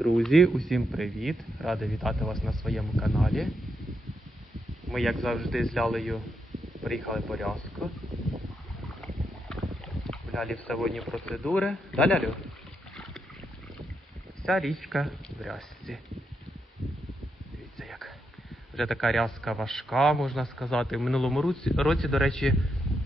Друзі, усім привіт! Радий вітати вас на своєму каналі. Ми, як завжди, з Лялею приїхали по рязку. У процедури. Да, Лялю? Вся річка в рязці. Дивіться, як вже така рязка важка, можна сказати. В минулому році, році, до речі,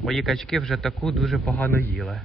мої качки вже таку дуже погано їли.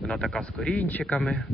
Вона така з корінчиками.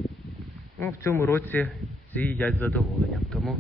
Ну, в цьому році ці їдять з задоволенням, тому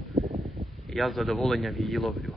я з задоволенням її ловлю.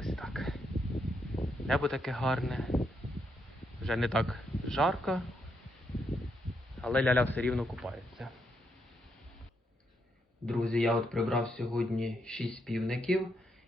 Ось так. Небо таке гарне. Вже не так жарко, але ляля все рівно купається. Друзі, я от прибрав сьогодні 6 півників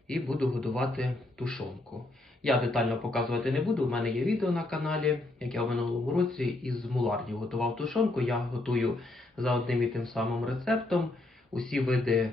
і буду годувати тушонку. Я детально показувати не буду. У мене є відео на каналі, як я в минулому році із мулардів готував тушонку. Я готую за одним і тим самим рецептом усі види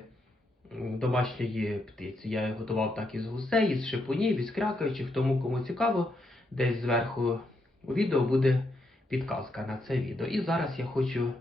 домашньої птиці. Я готував так із гусей, із шипунів, із крякаючих. Тому кому цікаво, десь зверху у відео буде підказка на це відео. І зараз я хочу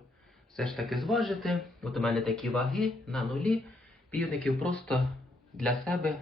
все ж таки зважити. От у мене такі ваги на нулі. Півників просто для себе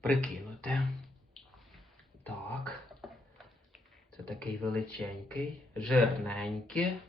прикинути. Так. Це такий величенький, жирненький.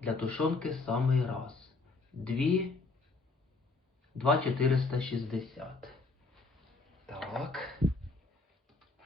Для тушонки самий раз. Дві. 2,460. Так.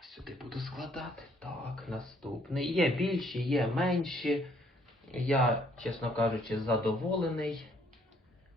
Сюди буду складати. Так, наступний. Є більші, є менші. Я, чесно кажучи, задоволений.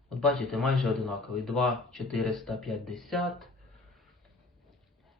От бачите, майже одинаковий. 2,450.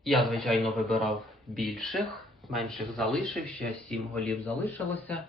Я, звичайно, вибирав більших, менших залишив, ще 7 голів залишилося.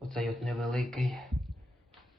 Оцей от невеликий.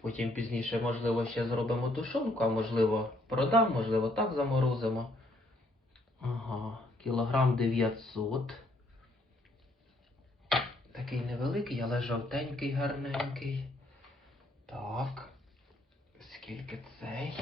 Потім пізніше, можливо, ще зробимо тушонку, а можливо, продам, можливо, так заморозимо. Ага, кілограм 900. Такий невеликий, але жовтенький, гарненький. Так. Скільки цей?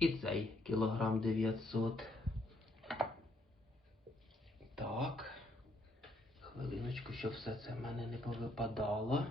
І цей кілограм 900. Так. Хвилиночку, щоб все це в мене не повипадало.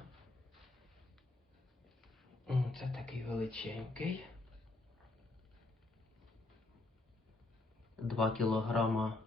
Це такий величенький. 2 кілограма.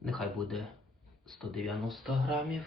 Нехай буде 190 грамів.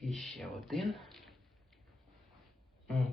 І ще один.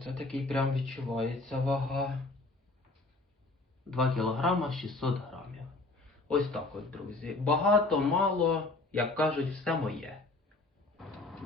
Це такий прям відчувається вага. 2 кілограма 600 грамів. Ось так от, друзі. Багато, мало, як кажуть, все моє.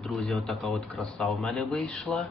Друзі, отака от краса в мене вийшла.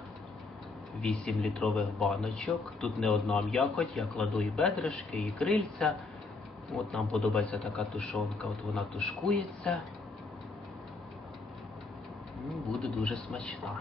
8 літрових баночок. Тут не одна м'якоть, я кладу і бедришки, і крильця. От нам подобається така тушонка, от вона тушкується. Буде дуже смачна.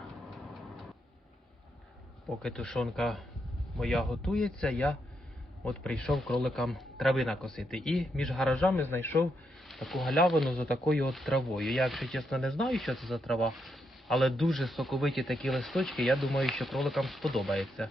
Поки тушонка моя готується, я от прийшов кроликам трави накосити. І між гаражами знайшов таку галявину з такою от травою. Я, якщо чесно, не знаю, що це за трава, але дуже соковиті такі листочки. Я думаю, що кроликам сподобається.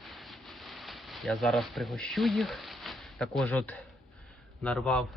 Я зараз пригощу їх. Також от нарвав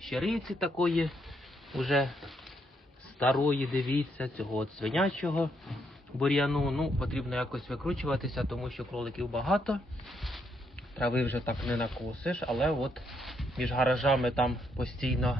щириці такої уже старої, дивіться, цього от свинячого бур'яну. Ну, потрібно якось викручуватися, тому що кроликів багато. Трави вже так не накосиш, але от між гаражами там постійно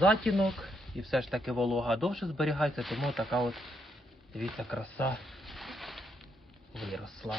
затінок і все ж таки волога довше зберігається, тому така от, дивіться, краса виросла.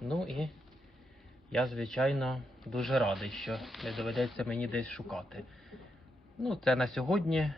Ну і я, звичайно, дуже радий, що не доведеться мені десь шукати. Ну, це на сьогодні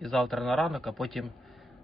і завтра на ранок, а потім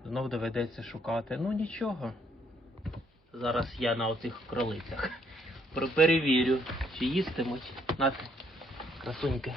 знов доведеться шукати. Ну нічого. Зараз я на оцих кролицях перевірю, чи їстимуть. Нате, красуньки.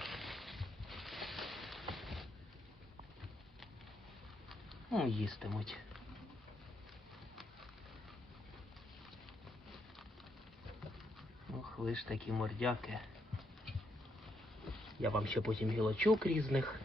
Ну, їстимуть. Ох, ви ж такі мордяки. Я вам ще потім гілочок різних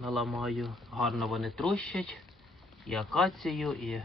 наламаю. Гарно вони трощать. І акацію, і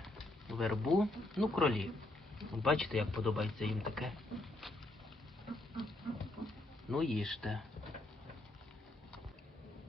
вербу. Ну, кролі. Бачите, як подобається їм таке. Ну, їжте.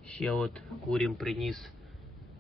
Ще от курім приніс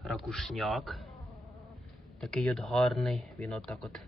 ракушняк. Такий от гарний. Він отак от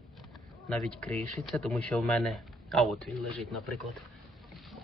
навіть кришиться, тому що в мене. А от він лежить, наприклад.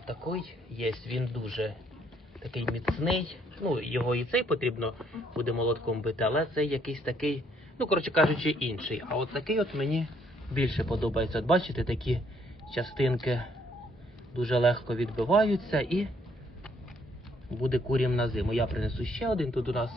Такий є, він дуже такий міцний. Ну, його і цей потрібно буде молотком бити, але цей якийсь такий, ну, коротше кажучи, інший. А от такий от мені більше подобається. От бачите, такі частинки дуже легко відбиваються і буде курім на зиму. Я принесу ще один. Тут у нас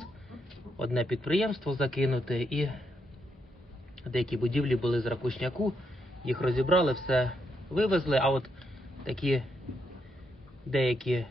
одне підприємство закинуте і деякі будівлі були з ракушняку, їх розібрали, все вивезли, а от такі деякі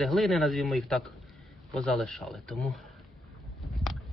цеглини, назвімо їх так, позалишали. Тому,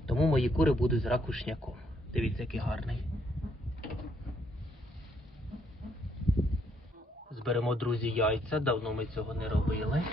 тому мої кури будуть з ракушняком. Дивіться, який гарний. Зберемо, друзі, яйця. Давно ми цього не робили.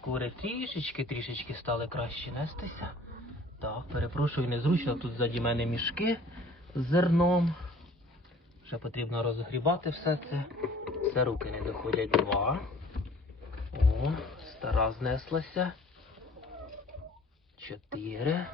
Кури трішечки, трішечки стали краще нестися. Так, перепрошую, незручно. Тут ззаді мене мішки з зерном. Вже потрібно розгрібати все це. Все руки не доходять два. О, стара знеслася. Чотири.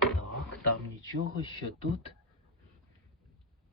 Так, там нічого, що тут.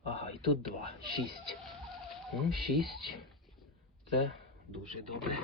Ага, і тут два. Шість. Ну, шість. Це дуже добре.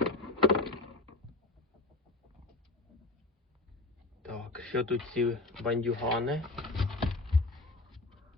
Так, що тут ці бандюгани?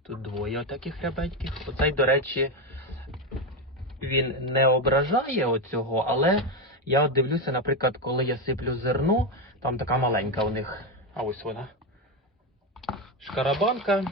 Тут двоє таких рябеньких. Оцей, до речі, він не ображає оцього, але я от дивлюся, наприклад, коли я сиплю зерно, там така маленька у них. А ось вона. Шкарабанка.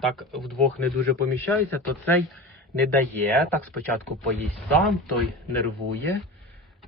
Так вдвох не дуже поміщається, то цей не дає. Так спочатку поїсть сам, той нервує.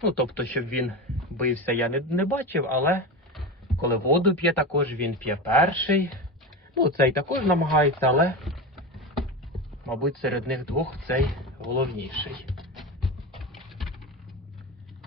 Ну, тобто, щоб він бився, я не, не бачив, але коли воду п'є, також він п'є перший. Ну, цей також намагається, але, мабуть, серед них двох цей головніший.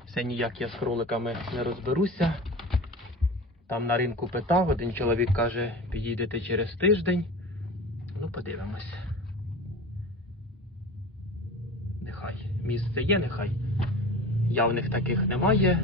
Все ніяк я з кроликами не розберуся. Там на ринку питав, один чоловік каже, підійдете через тиждень. Ну, подивимось. Нехай. Місце є, нехай. Явних таких немає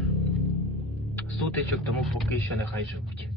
сутичок, тому поки що нехай живуть.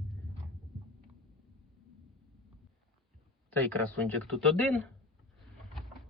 Цей красунчик тут один.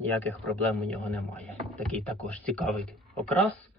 Ніяких проблем у нього немає. Такий також цікавий окрас.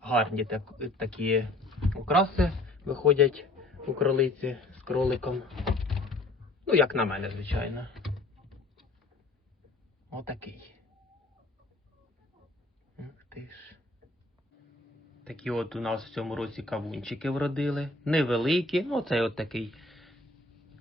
Гарні так, такі окраси виходять у кролиці з кроликом. Ну, як на мене, звичайно. Отакий. Ух ти ж. Такі от у нас в цьому році кавунчики вродили. Невеликі, ну цей от такий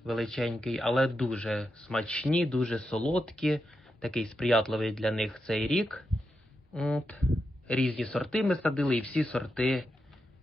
величенький, але дуже смачні, дуже солодкі. Такий сприятливий для них цей рік. От. Різні сорти ми садили, і всі сорти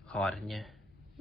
гарні.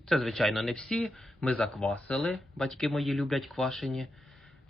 Це, звичайно, не всі. Ми заквасили. Батьки мої люблять квашені.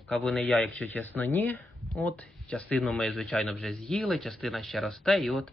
Кавуни я, якщо чесно, ні. От, частину ми, звичайно, вже з'їли, частина ще росте, і от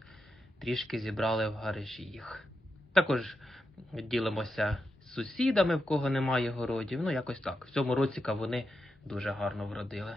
трішки зібрали в гаражі їх. Також ділимося з сусідами, в кого немає городів. Ну, якось так. В цьому році кавуни дуже гарно вродили.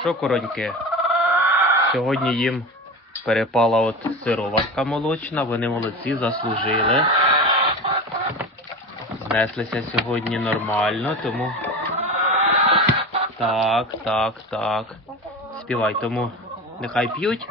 Що, короньки? Сьогодні їм перепала от сироватка молочна, вони молодці, заслужили. Знеслися сьогодні нормально, тому. Так, так, так. Співай, тому нехай п'ють,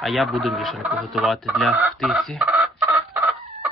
а я буду мішанку готувати для птиці.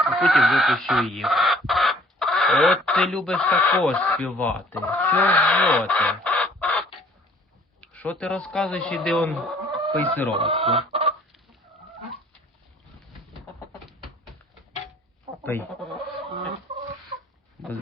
А потім випущу їх. От ти любиш також співати. Чого ти? Що ти розказуєш, іди он пий сироватку. Пий.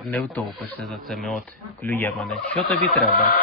Не втовпишся за цими от клює мене. Що тобі треба?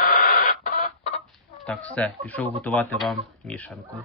Так, все, пішов готувати вам мішанку.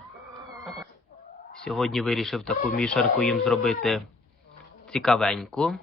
Сьогодні вирішив таку мішанку їм зробити цікавеньку.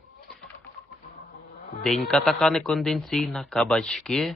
Динька така неконденційна, кабачки,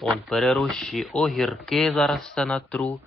он перерощі огірки, зараз все натру,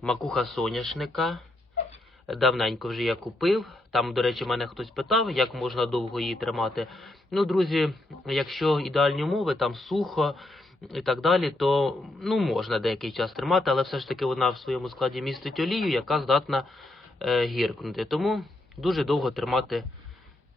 макуха соняшника. Давненько вже я купив. Там, до речі, мене хтось питав, як можна довго її тримати. Ну, друзі, якщо ідеальні умови, там сухо і так далі, то ну, можна деякий час тримати, але все ж таки вона в своєму складі містить олію, яка здатна е, гіркнути. Тому дуже довго тримати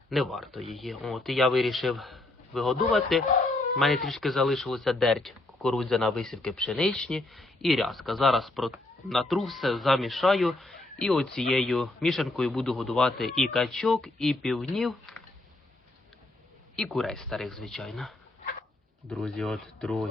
не варто її. От, і я вирішив вигодувати. У мене трішки залишилося дерть кукурудзяна висівки пшеничні і рязка. Зараз натру все, замішаю і оцією мішанкою буду годувати і качок, і півнів, і курей старих, звичайно. Друзі, от тру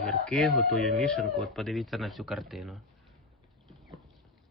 готую мішанку, от подивіться на цю картину.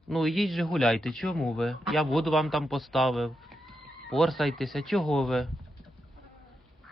Ну, їдь же гуляйте, чому ви? Я воду вам там поставив. Порсайтеся, чого ви?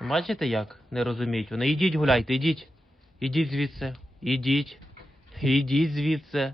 Бачите як? Не розуміють вони. Ідіть гуляйте, ідіть. Ідіть звідси. Ідіть. Ідіть звідси.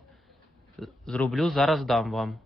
Зроблю, зараз дам вам.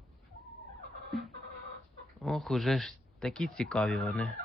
Ох, уже ж такі цікаві вони.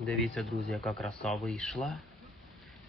Дивіться, друзі, яка краса вийшла.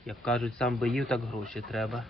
Як кажуть, сам би їв, так гроші треба.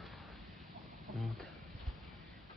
От.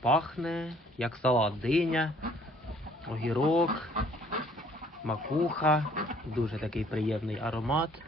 Пахне, як салат диня, огірок, макуха. Дуже такий приємний аромат.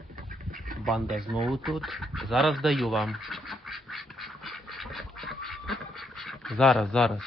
Банда знову тут. Зараз даю вам. Зараз, зараз.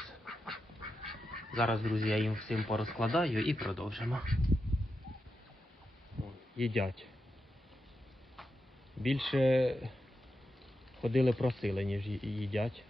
Зараз, друзі, я їм всім порозкладаю і продовжимо. Їдять. Більше ходили просили, ніж їдять.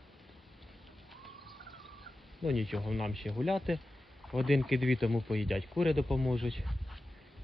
Ну нічого, нам ще гуляти. Годинки-дві тому поїдять. Кури допоможуть.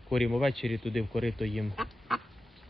Корім увечері туди в корито їм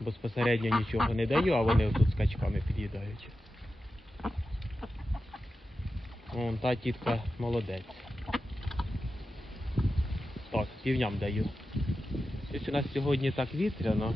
безпосередньо нічого не даю, а вони тут з качками під'їдають. Вон та тітка молодець. Так, півням даю. Ось у нас сьогодні так вітряно.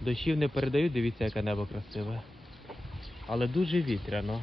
Дощів не передають, дивіться, яке небо красиве. Але дуже вітряно.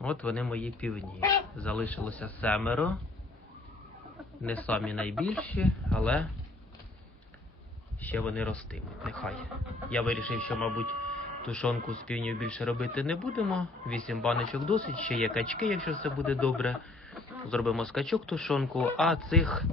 От вони мої півні. Залишилося семеро. Не самі найбільші, але ще вони ростимуть. Нехай. Я вирішив, що, мабуть, тушонку з півнів більше робити не будемо. Вісім баночок досить, ще є качки, якщо все буде добре. Зробимо з качок тушонку, а цих,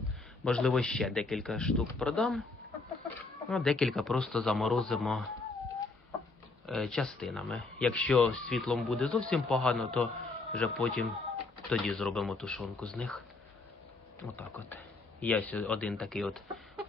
можливо, ще декілька штук продам. А декілька просто заморозимо е, частинами. Якщо світлом буде зовсім погано, то вже потім тоді зробимо тушонку з них. Отак от. Є один такий от,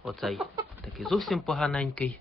оцей такий зовсім поганенький,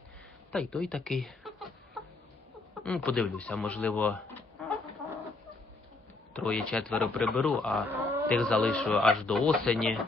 та й той такий. Ну, подивлюся, можливо, троє-четверо приберу, а тих залишу аж до осені.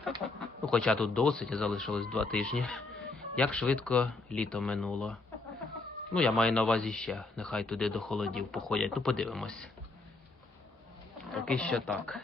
Ну, хоча тут до осені залишилось два тижні. Як швидко літо минуло. Ну, я маю на увазі ще. Нехай туди до холодів походять. Ну, подивимось. Поки що так.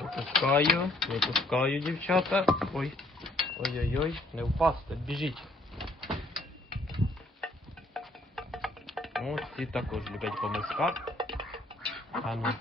Випускаю, випускаю, дівчата. Ой. Ой-ой-ой, не впасти, біжіть. Ось ці також люблять помискати. А ну.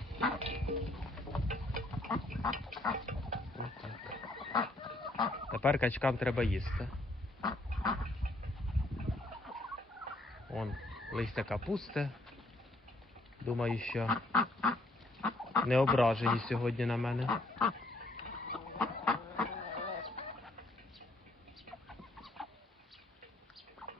Тепер качкам треба їсти. Вон листя капусти. Думаю, що не ображені сьогодні на мене.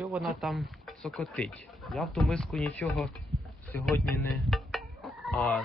Що вона там сокотить? Я в ту миску нічого сьогодні не. А,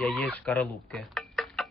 яєч каралубки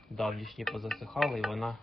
давнішні позасихали і вона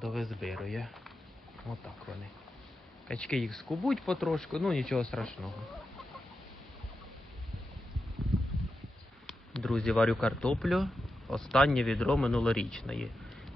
довизбирує. Отак вони. Качки їх скубуть потрошку, ну нічого страшного. Друзі, варю картоплю. Останнє відро минулорічної.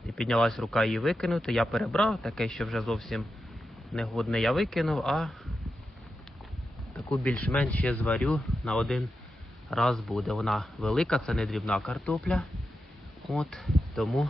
І піднялась рука її викинути. Я перебрав, таке, що вже зовсім негодне я викинув, а таку більш-менш ще зварю на один раз буде. Вона велика, це не дрібна картопля. От, тому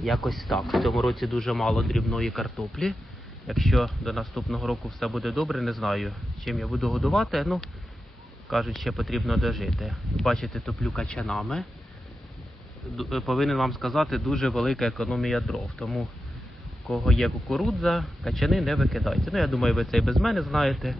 якось так. В цьому році дуже мало дрібної картоплі. Якщо до наступного року все буде добре, не знаю, чим я буду годувати. Ну, кажуть, ще потрібно дожити. Бачите, топлю качанами. Е, Повинен вам сказати, дуже велика економія дров. Тому, кого є кукурудза, качани не викидаються. Ну, я думаю, ви це і без мене знаєте.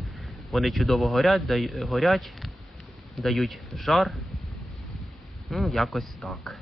Вони чудово горять, горять, дають жар. Ну, якось так.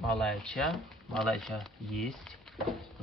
Малеча. Малеча їсть.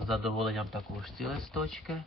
З задоволенням також ці листочки.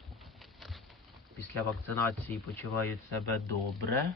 Після вакцинації почувають себе добре.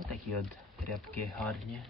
Отакі от рябки гарні.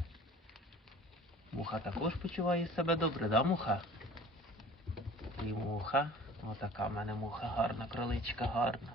Муха також почуває себе добре, да, муха? І муха. Отака в мене муха гарна, кроличка гарна.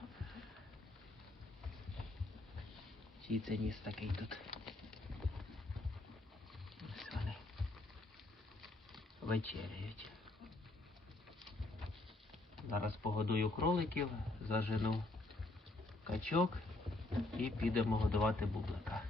Чий це ніс такий тут? Ось вони. Вечеряють. Зараз погодую кроликів, зажену качок і підемо годувати бублика.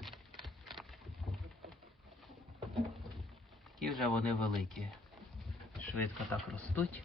Такі вже вони великі. Швидко так ростуть.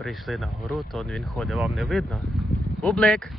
Прийшли на гору, то він ходить, вам не видно. Бублик!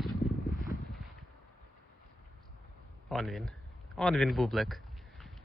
Он він. Он він, бублик.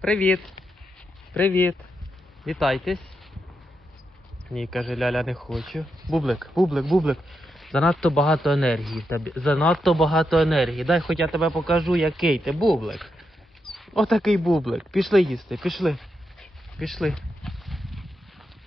Привіт! Привіт! Вітайтесь. Ні, каже Ляля, не хочу. Бублик, бублик, бублик. Занадто багато енергії тебе. Занадто багато енергії. Дай хоч я тебе покажу, який ти бублик. Отакий бублик. Пішли їсти, пішли. Пішли.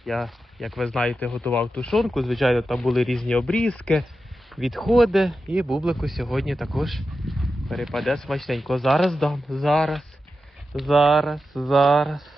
Я, як ви знаєте, готував тушонку. Звичайно, там були різні обрізки, відходи. І бублику сьогодні також перепаде смачненько. Зараз дам. Зараз. Зараз, зараз.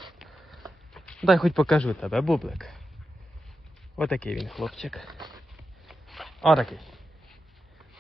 Дай хоч покажу тебе, бублик. Отакий він, хлопчик. Отакий.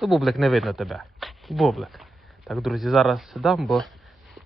Ну, бублик, не видно тебе. Бублик. Так, друзі, зараз дам, бо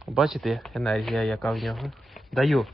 бачите, енергія, яка в нього. Даю.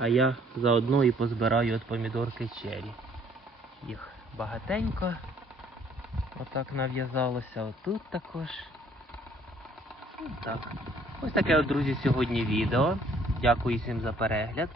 А я заодно і позбираю от помідорки чері. Їх багатенько. Отак нав'язалося. Отут також. Так. Ось таке от, друзі, сьогодні відео. Дякую всім за перегляд.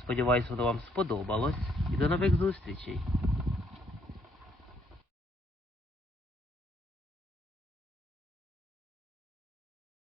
Сподіваюсь, воно вам сподобалось. І до нових зустрічей.